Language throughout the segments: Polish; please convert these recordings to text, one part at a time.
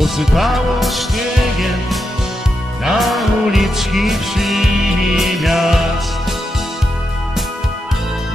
usypało śniegiem na uliczki wsi miast.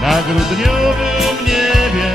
Na grudniowym niebie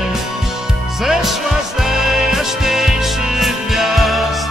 zeszła z najjaśniejszych gwiazd.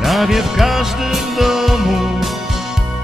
Prawie w każdym domu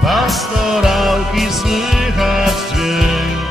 pastorałki słychać dźwięk.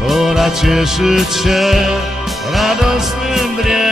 Pora cieszyć się radosnym dniem.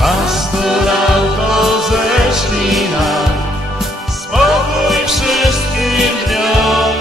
Pastorałko ześlij nam spokój wszystkim dniom.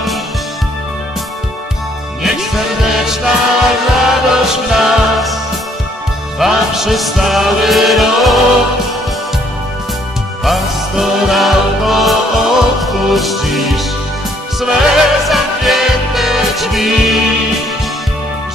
Niech serdeczna radość w nas trwa przez cały rok. Pastorałko dziś swe zamknięte drzwi,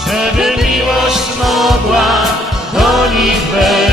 żeby miłość mogła do nich wejść.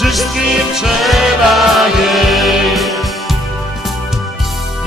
Wszystkim trzeba jej.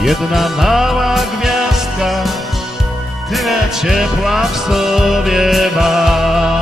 Jedna mała gwiazdka tyle ciepła w sobie ma.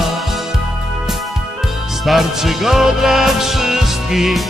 Starczy go dla wszystkich,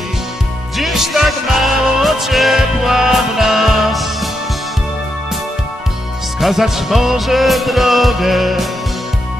dziś tak mało ciepła w nas. Wskazać może drogę,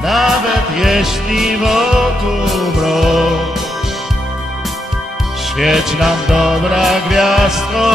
nawet jeśli wokół mrok. Świeć nam dobra gwiazdko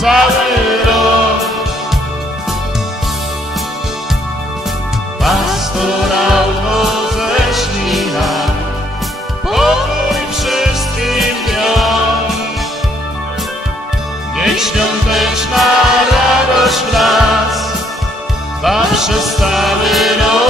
cały rok. Pastorałko ześlij nam pokój wszystkim dniom. Niech świąteczna radość w nas trwa przez cały rok.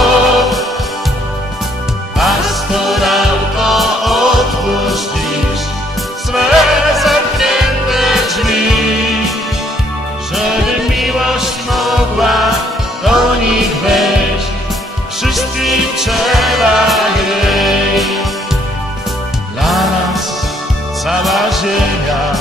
Cała ziemia,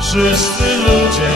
wszyscy ludzie,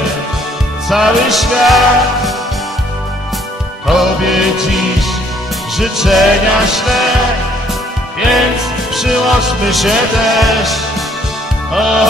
cały świat. Tobie dziś życzenia ślę, więc przyłóżmy się też. O,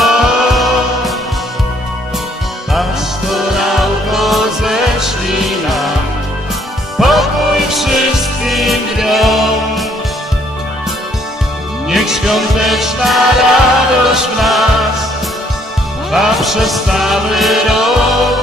pastorałko ześlij świąteczna radość w nas trwa przez cały rok.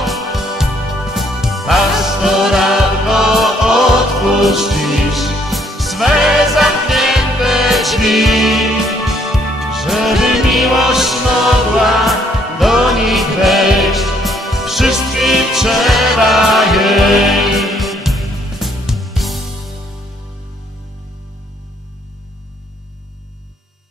Pastorałko otwórz